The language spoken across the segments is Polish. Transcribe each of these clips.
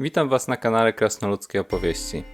Witam Was na kanale Krasnoludzkie Opowieści.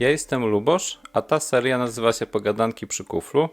Ja jestem Lubosz, a ta seria nazywa się Pogadanki przy kuflu,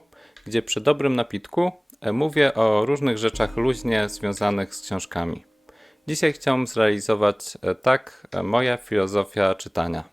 gdzie przy dobrym napitku e, mówię o różnych rzeczach luźnie związanych z książkami. Dzisiaj chciałem zrealizować e, tak e, moja filozofia czytania.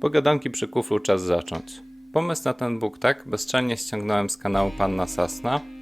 Pogadanki przy kuflu czas zacząć. Pomysł na ten book tak bezczelnie ściągnąłem z kanału Panna Sasna.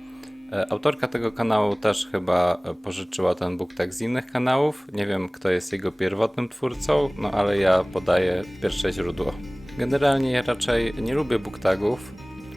E, Autorka tego kanału też chyba e, pożyczyła ten book tak z innych kanałów. Nie wiem, kto jest jego pierwotnym twórcą, no ale ja podaję pierwsze źródło. Generalnie ja raczej nie lubię book tagów,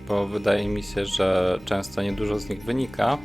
bo wydaje mi się, że często niedużo z nich wynika,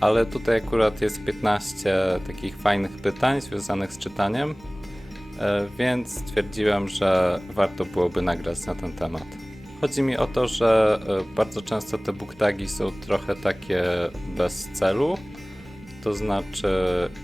ale tutaj akurat jest 15 takich fajnych pytań związanych z czytaniem, e, więc stwierdziłem, że warto byłoby nagrać na ten temat. Chodzi mi o to, że e, bardzo często te booktagi są trochę takie bez celu. To znaczy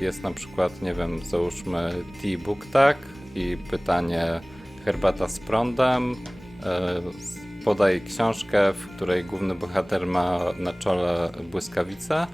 jest na przykład, nie wiem, załóżmy tea book tag i pytanie herbata z prądem. e, Podaj książkę, w której główny bohater ma na czole błyskawicę.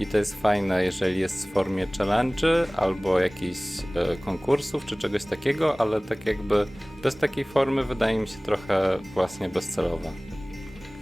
I to jest fajne, jeżeli jest w formie challenge albo jakichś e, konkursów czy czegoś takiego, ale tak jakby bez takiej formy wydaje mi się trochę właśnie bezcelowe.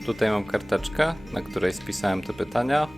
Tutaj mam karteczkę, na której spisałem te pytania,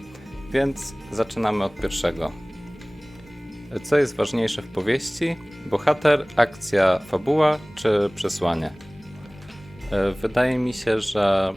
więc zaczynamy od pierwszego. Co jest ważniejsze w powieści? Bohater, akcja, fabuła czy przesłanie? E, Wydaje mi się, że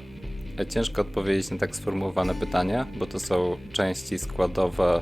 ciężko odpowiedzieć na tak sformułowane pytanie, bo to są części składowe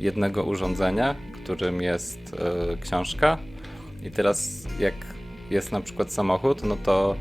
jednego urządzenia, którym jest e, książka. I teraz, jak jest na przykład samochód, no to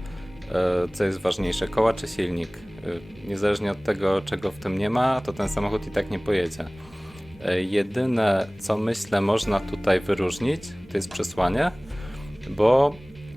e, co jest ważniejsze, koła czy silnik? E, niezależnie od tego, czego w tym nie ma, to ten samochód i tak nie pojedzie. E, jedyne, co myślę, można tutaj wyróżnić, to jest przesłanie, bo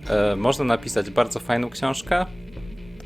e, można napisać bardzo fajną książkę,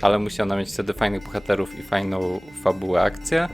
ale musi ona mieć wtedy fajnych bohaterów i fajną fabułę, akcję,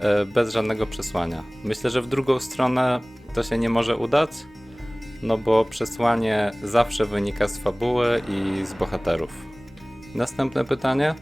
e, bez żadnego przesłania. Myślę, że w drugą stronę to się nie może udać, no bo przesłanie zawsze wynika z fabuły i z bohaterów. Następne pytanie.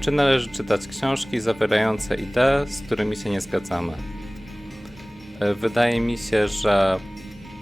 Czy należy czytać książki zawierające idee, z którymi się nie zgadzamy? E, Wydaje mi się, że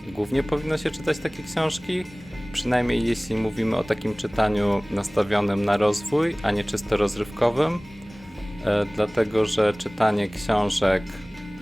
głównie powinno się czytać takie książki, przynajmniej jeśli mówimy o takim czytaniu nastawionym na rozwój, a nie czysto rozrywkowym, e, dlatego że czytanie książek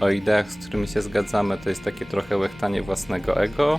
o ideach, z którymi się zgadzamy, to jest takie trochę łechtanie własnego ego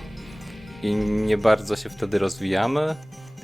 i nie bardzo się wtedy rozwijamy,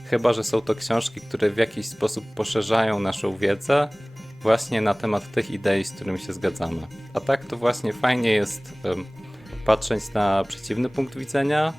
chyba że są to książki, które w jakiś sposób poszerzają naszą wiedzę właśnie na temat tych idei, z którymi się zgadzamy. A tak to właśnie fajnie jest patrzeć na przeciwny punkt widzenia,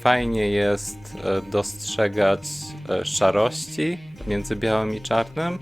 fajnie jest e, dostrzegać e, szarości między białym i czarnym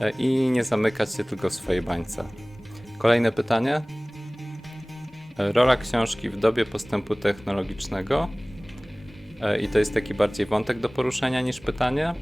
e, i nie zamykać się tylko w swojej bańce. Kolejne pytanie. E, Rola książki w dobie postępu technologicznego. E, I to jest taki bardziej wątek do poruszenia niż pytanie.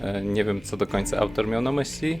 E, Nie wiem, co do końca autor miał na myśli,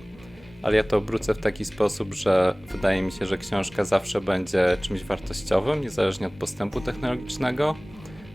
ale ja to obrócę w taki sposób, że wydaje mi się, że książka zawsze będzie czymś wartościowym, niezależnie od postępu technologicznego,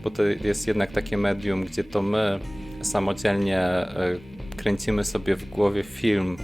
bo to jest jednak takie medium, gdzie to my samodzielnie e, kręcimy sobie w głowie film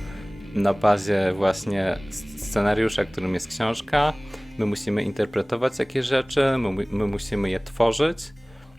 na bazie właśnie scenariusza, którym jest książka. My musimy interpretować jakieś rzeczy, my, my musimy je tworzyć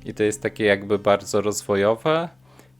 i to jest takie jakby bardzo rozwojowe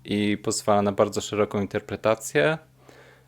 i pozwala na bardzo szeroką interpretację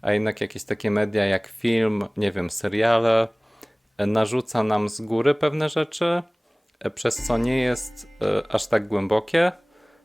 a jednak jakieś takie media jak film, nie wiem, seriale, e, narzuca nam z góry pewne rzeczy, e, przez co nie jest e, aż tak głębokie.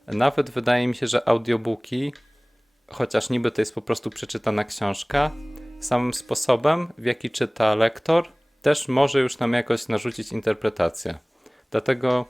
Nawet wydaje mi się, że audiobooki, chociaż niby to jest po prostu przeczytana książka, samym sposobem, w jaki czyta lektor, też może już nam jakoś narzucić interpretację. Dlatego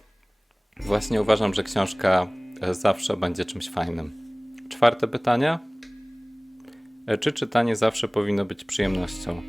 właśnie uważam, że książka zawsze będzie czymś fajnym. Czwarte pytanie. E, Czy czytanie zawsze powinno być przyjemnością?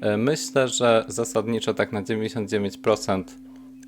E, Myślę, że zasadniczo tak na 99%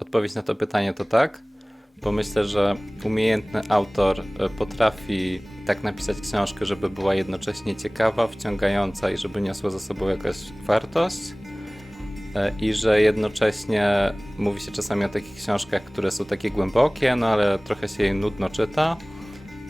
odpowiedź na to pytanie to tak, bo myślę, że umiejętny autor e, potrafi tak napisać książkę, żeby była jednocześnie ciekawa, wciągająca i żeby niosła za sobą jakaś wartość. I że jednocześnie mówi się czasami o takich książkach, które są takie głębokie, no ale trochę się je nudno czyta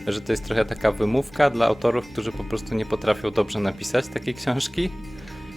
że to jest trochę taka wymówka dla autorów, którzy po prostu nie potrafią dobrze napisać takiej książki.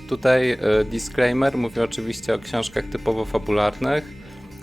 Tutaj e, disclaimer mówi oczywiście o książkach typowo fabularnych,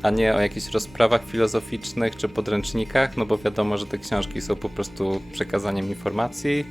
a nie o jakichś rozprawach filozoficznych czy podręcznikach, no bo wiadomo, że te książki są po prostu przekazaniem informacji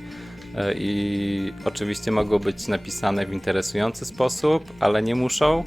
e, i oczywiście mogą być napisane w interesujący sposób, ale nie muszą.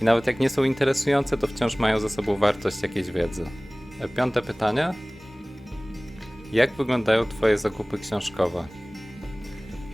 I nawet jak nie są interesujące, to wciąż mają ze sobą wartość jakiejś wiedzy. E, Piąte pytanie. Jak wyglądają Twoje zakupy książkowe?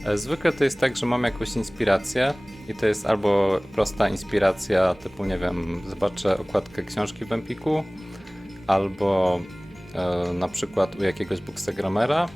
E, Zwykle to jest tak, że mam jakąś inspirację i to jest albo prosta inspiracja typu, nie wiem, zobaczę okładkę książki w Empiku, albo e, na przykład u jakiegoś bookstagramera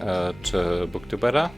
e, czy booktubera,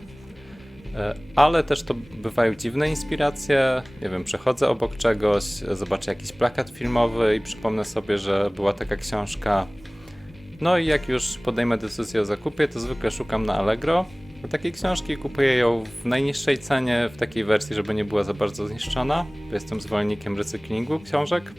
e, ale też to bywają dziwne inspiracje, nie wiem, przechodzę obok czegoś, zobaczę jakiś plakat filmowy i przypomnę sobie, że była taka książka, no i jak już podejmę decyzję o zakupie, to zwykle szukam na Allegro. Takie książki kupuję ją w najniższej cenie, w takiej wersji, żeby nie była za bardzo zniszczona. Jestem zwolennikiem recyklingu książek.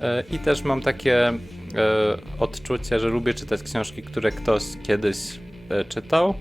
E, I też mam takie e, odczucie, że lubię czytać książki, które ktoś kiedyś e, czytał,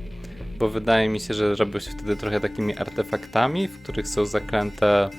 bo wydaje mi się, że robią się wtedy trochę takimi artefaktami, w których są zaklęte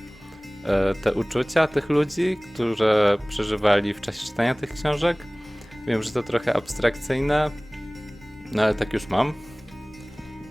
te uczucia tych ludzi, które przeżywali w czasie czytania tych książek. Wiem, że to trochę abstrakcyjne, no ale tak już mam.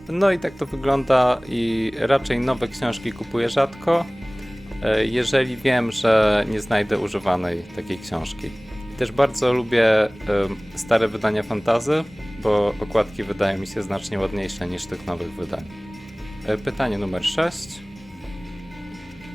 No i tak to wygląda i raczej nowe książki kupuję rzadko, e, jeżeli wiem, że nie znajdę używanej takiej książki. Też bardzo lubię stare wydania fantazy, bo okładki wydają mi się znacznie ładniejsze niż tych nowych wydań. E, Pytanie numer 6.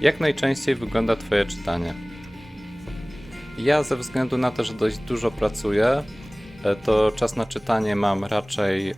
Jak najczęściej wygląda Twoje czytanie? Ja ze względu na to, że dość dużo pracuję, e, to czas na czytanie mam raczej e,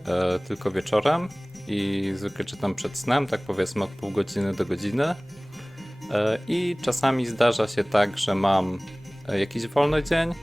tylko wieczorem i zwykle czytam przed snem, tak powiedzmy od pół godziny do godziny. E, I czasami zdarza się tak, że mam jakiś wolny dzień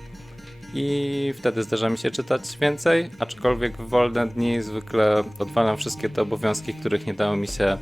i wtedy zdarza mi się czytać więcej, aczkolwiek w wolne dni zwykle odwalam wszystkie te obowiązki, których nie dało mi się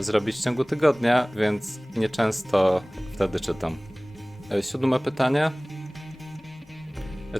zrobić w ciągu tygodnia, więc nieczęsto wtedy czytam. E, Siódme pytanie.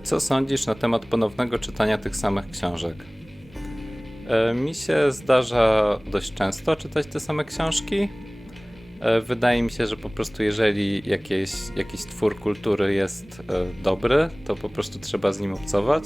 Co sądzisz na temat ponownego czytania tych samych książek? E, Mi się zdarza dość często czytać te same książki. E, Wydaje mi się, że po prostu jeżeli jakieś, jakiś twór kultury jest dobry, to po prostu trzeba z nim obcować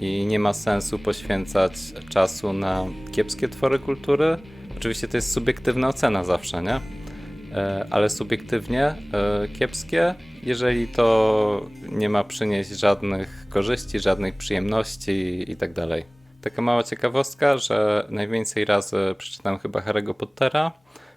i nie ma sensu poświęcać czasu na kiepskie twory kultury. Oczywiście to jest subiektywna ocena zawsze, nie? E, Ale subiektywnie e, kiepskie, jeżeli to nie ma przynieść żadnych korzyści, żadnych przyjemności i tak. Taka mała ciekawostka, że najwięcej razy przeczytam chyba Harry'ego Pottera,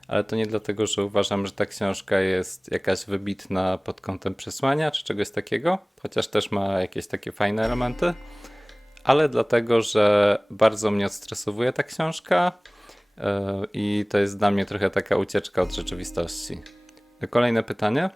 ale to nie dlatego, że uważam, że ta książka jest jakaś wybitna pod kątem przesłania czy czegoś takiego, chociaż też ma jakieś takie fajne elementy, ale dlatego, że bardzo mnie odstresowuje ta książka i to jest dla mnie trochę taka ucieczka od rzeczywistości. Kolejne pytanie.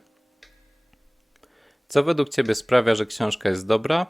Co według Ciebie sprawia, że książka jest dobra?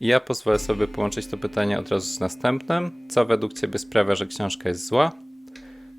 I ja pozwolę sobie połączyć to pytanie od razu z następnym. Co według Ciebie sprawia, że książka jest zła?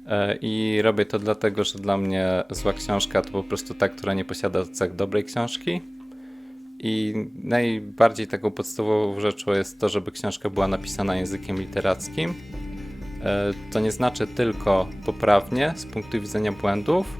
E, I robię to dlatego, że dla mnie zła książka to po prostu ta, która nie posiada cech dobrej książki. I najbardziej taką podstawową rzeczą jest to, żeby książka była napisana językiem literackim. E, To nie znaczy tylko poprawnie z punktu widzenia błędów,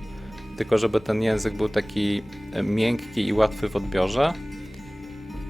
tylko żeby ten język był taki e, miękki i łatwy w odbiorze.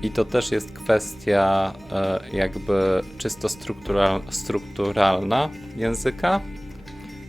I to też jest kwestia e, jakby czysto struktural, strukturalna języka.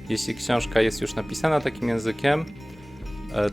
Jeśli książka jest już napisana takim językiem,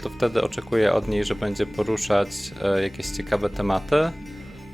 to wtedy oczekuję od niej, że będzie poruszać jakieś ciekawe tematy,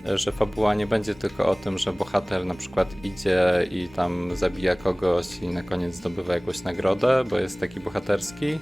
że fabuła nie będzie tylko o tym, że bohater na przykład idzie i tam zabija kogoś i na koniec zdobywa jakąś nagrodę, bo jest taki bohaterski.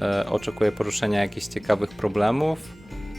E, Oczekuję poruszenia jakichś ciekawych problemów.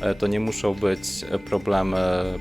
E, To nie muszą być problemy e,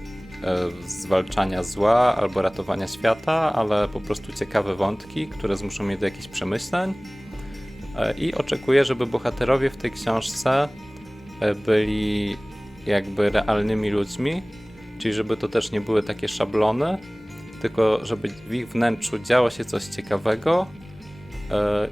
zwalczania zła albo ratowania świata, ale po prostu ciekawe wątki, które zmuszą mnie do jakichś przemyśleń. I oczekuję, żeby bohaterowie w tej książce byli jakby realnymi ludźmi, czyli żeby to też nie były takie szablony, tylko żeby w ich wnętrzu działo się coś ciekawego, e,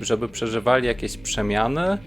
żeby przeżywali jakieś przemiany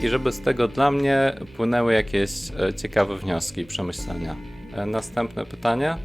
i żeby z tego dla mnie płynęły jakieś e, ciekawe wnioski i przemyślenia. E, Następne pytanie.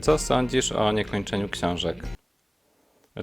Co sądzisz o niekończeniu książek?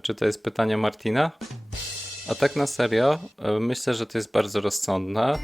Czy to jest pytanie Martina? A tak na serio, myślę, że to jest bardzo rozsądne.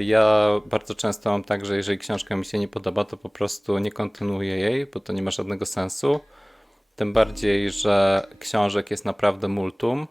Ja bardzo często mam tak, że jeżeli książka mi się nie podoba, to po prostu nie kontynuuję jej, bo to nie ma żadnego sensu. Tym bardziej, że książek jest naprawdę multum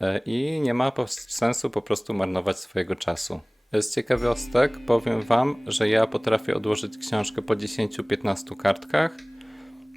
e, i nie ma sensu po prostu marnować swojego czasu. Z ciekawostek powiem Wam, że ja potrafię odłożyć książkę po 10-15 kartkach,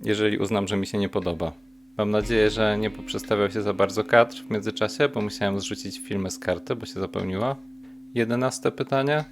jeżeli uznam, że mi się nie podoba. Mam nadzieję, że nie poprzestawiał się za bardzo kadr w międzyczasie, bo musiałem zrzucić filmy z karty, bo się zapełniła. Jedenaste pytanie.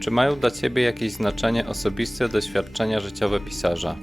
Czy mają dla Ciebie jakieś znaczenie osobiste doświadczenia życiowe pisarza?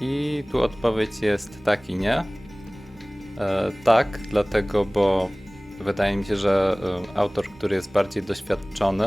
I tu odpowiedź jest tak i nie. E, tak, dlatego, bo wydaje mi się, że e, autor, który jest bardziej doświadczony,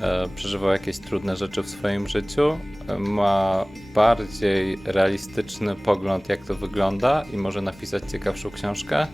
e, przeżywał jakieś trudne rzeczy w swoim życiu, e, ma bardziej realistyczny pogląd, jak to wygląda i może napisać ciekawszą książkę.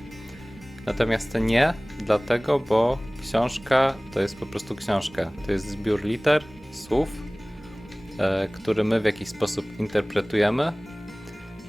Natomiast nie, dlatego, bo książka to jest po prostu książka. To jest zbiór liter, słów, e, który my w jakiś sposób interpretujemy.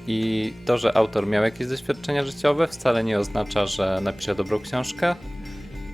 I to, że autor miał jakieś doświadczenia życiowe, wcale nie oznacza, że napisze dobrą książkę.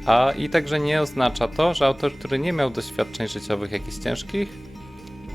A i także nie oznacza to, że autor, który nie miał doświadczeń życiowych jakichś ciężkich,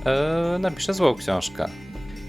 e, napisze złą książkę.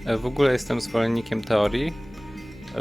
E, w ogóle jestem zwolennikiem teorii,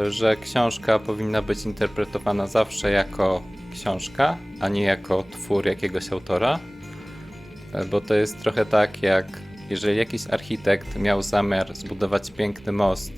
że książka powinna być interpretowana zawsze jako książka, a nie jako twór jakiegoś autora. E, Bo to jest trochę tak, jak jeżeli jakiś architekt miał zamiar zbudować piękny most,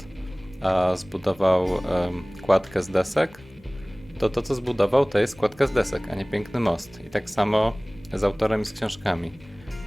a zbudował em, kładkę z desek, to to, co zbudował, to jest kładka z desek, a nie piękny most. I tak samo z autorem i z książkami.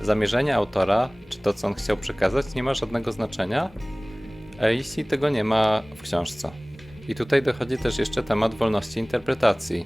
Zamierzenie autora, czy to, co on chciał przekazać, nie ma żadnego znaczenia, jeśli tego nie ma w książce. I tutaj dochodzi też jeszcze temat wolności interpretacji,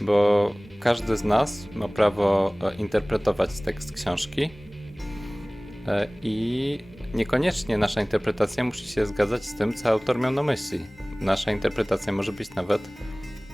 bo każdy z nas ma prawo e, interpretować tekst książki e, i niekoniecznie nasza interpretacja musi się zgadzać z tym, co autor miał na myśli. Nasza interpretacja może być nawet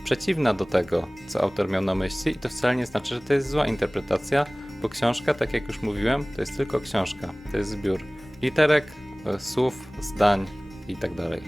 przeciwna do tego, co autor miał na myśli, i to wcale nie znaczy, że to jest zła interpretacja, bo książka, tak jak już mówiłem, to jest tylko książka. To jest zbiór literek, e, słów, zdań itd.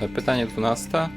E, Pytanie 12.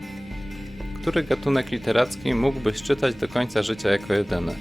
Który gatunek literacki mógłbyś czytać do końca życia jako jedyny?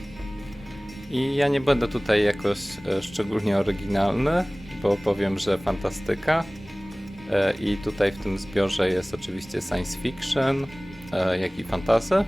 I ja nie będę tutaj jakoś e, szczególnie oryginalny, bo powiem, że fantastyka. E, I tutaj w tym zbiorze jest oczywiście science fiction, jak i fantasy.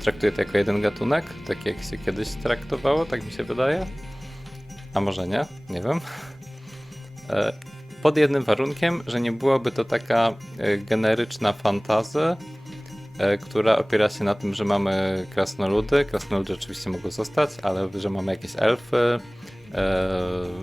Traktuję to jako jeden gatunek, tak jak się kiedyś traktowało, tak mi się wydaje. A może nie, nie wiem. Pod jednym warunkiem, że nie byłaby to taka e, generyczna fantazy, e, która opiera się na tym, że mamy krasnoludy. Krasnoludy oczywiście mogą zostać, ale że mamy jakieś elfy. E,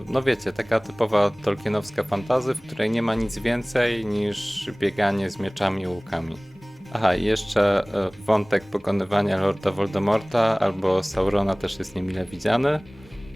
No wiecie, taka typowa tolkienowska fantazy, w której nie ma nic więcej niż bieganie z mieczami i łukami. Aha, i jeszcze wątek pokonywania Lorda Voldemorta albo Saurona też jest niemile widziany.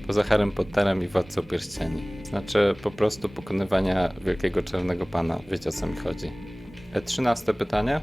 Poza Harrym Potterem i Władcą Pierścieni. Znaczy po prostu pokonywania Wielkiego Czarnego Pana. Wiecie o co mi chodzi. E, Trzynaste pytanie.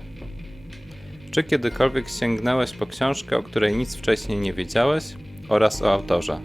Czy kiedykolwiek sięgnąłeś po książkę, o której nic wcześniej nie wiedziałeś oraz o autorze?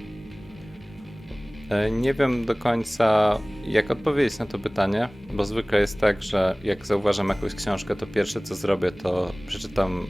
E, Nie wiem do końca, jak odpowiedzieć na to pytanie, bo zwykle jest tak, że jak zauważam jakąś książkę, to pierwsze co zrobię, to przeczytam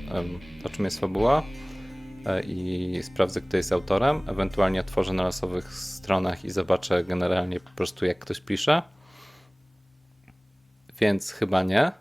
o czym jest fabuła i sprawdzę, kto jest autorem. Ewentualnie otworzę na losowych stronach i zobaczę generalnie po prostu, jak ktoś pisze. Więc chyba nie.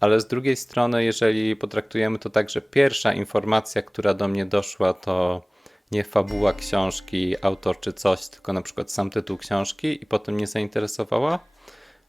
Ale z drugiej strony, jeżeli potraktujemy to tak, że pierwsza informacja, która do mnie doszła, to nie fabuła książki, autor czy coś, tylko na przykład sam tytuł książki i potem mnie zainteresowała,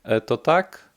e, to tak.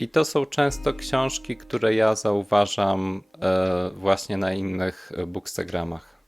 I to są często książki, które ja zauważam e, właśnie na innych e, bookstagramach.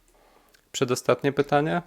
Przedostatnie pytanie.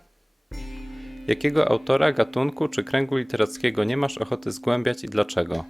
Jakiego autora, gatunku czy kręgu literackiego nie masz ochoty zgłębiać i dlaczego?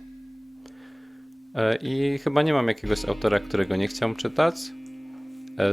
E, I chyba nie mam jakiegoś autora, którego nie chciałem czytać.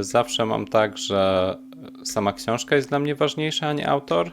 Zawsze mam tak, że sama książka jest dla mnie ważniejsza, a nie autor.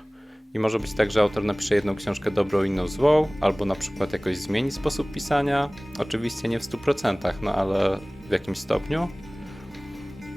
I może być tak, że autor napisze jedną książkę dobrą, inną złą, albo na przykład jakoś zmieni sposób pisania. Oczywiście nie w 100%, no ale w jakimś stopniu.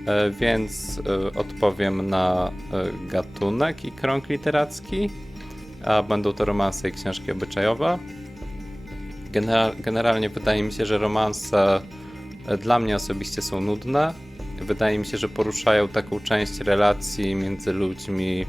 E, Więc e, odpowiem na e, gatunek i krąg literacki, a będą to romanse i książki obyczajowe. Genera- generalnie wydaje mi się, że romanse dla mnie osobiście są nudne. Wydaje mi się, że poruszają taką część relacji między ludźmi,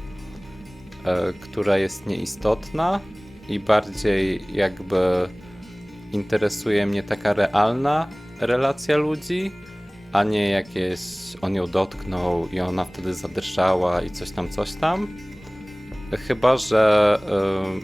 która jest nieistotna i bardziej jakby interesuje mnie taka realna relacja ludzi, a nie jakieś on ją dotknął i ona wtedy zadrżała i coś tam, coś tam. Chyba, że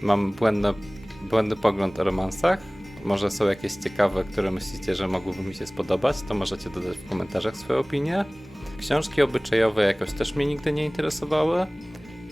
y, mam błędny, błędny pogląd o romansach. Może są jakieś ciekawe, które myślicie, że mogłyby mi się spodobać, to możecie dodać w komentarzach swoją opinię. Książki obyczajowe jakoś też mnie nigdy nie interesowały.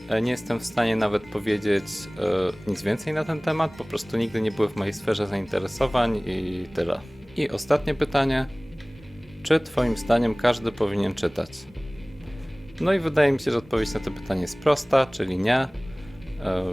E, Nie jestem w stanie nawet powiedzieć e, nic więcej na ten temat, po prostu nigdy nie były w mojej sferze zainteresowań i tyle. I ostatnie pytanie. Czy Twoim zdaniem każdy powinien czytać? No i wydaje mi się, że odpowiedź na to pytanie jest prosta, czyli nie. E,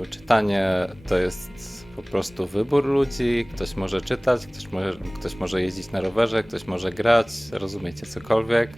Czytanie to jest po prostu wybór ludzi. Ktoś może czytać, ktoś może, ktoś może jeździć na rowerze, ktoś może grać, rozumiecie cokolwiek.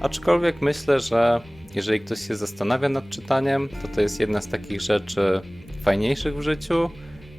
Aczkolwiek myślę, że jeżeli ktoś się zastanawia nad czytaniem, to to jest jedna z takich rzeczy fajniejszych w życiu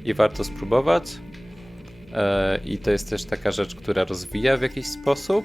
i warto spróbować. E, I to jest też taka rzecz, która rozwija w jakiś sposób.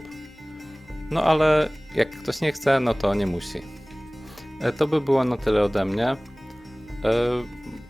No ale jak ktoś nie chce, no to nie musi. E, To by było na tyle ode mnie. E,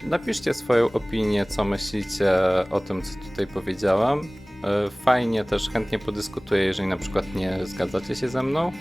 Napiszcie swoją opinię, co myślicie o tym, co tutaj powiedziałem. E, Fajnie też chętnie podyskutuję, jeżeli na przykład nie zgadzacie się ze mną.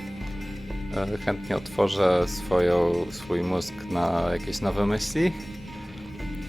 E, Chętnie otworzę swoją, swój mózg na jakieś nowe myśli.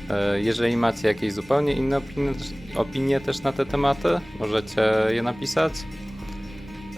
E, Jeżeli macie jakieś zupełnie inne opinie, opinie też na te tematy, możecie je napisać.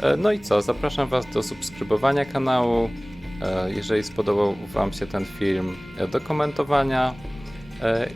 E, No i co? Zapraszam Was do subskrybowania kanału. Jeżeli spodobał Wam się ten film, do komentowania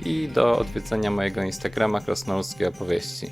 i do odwiedzenia mojego Instagrama Krasnoludzkie Opowieści.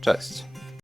Cześć!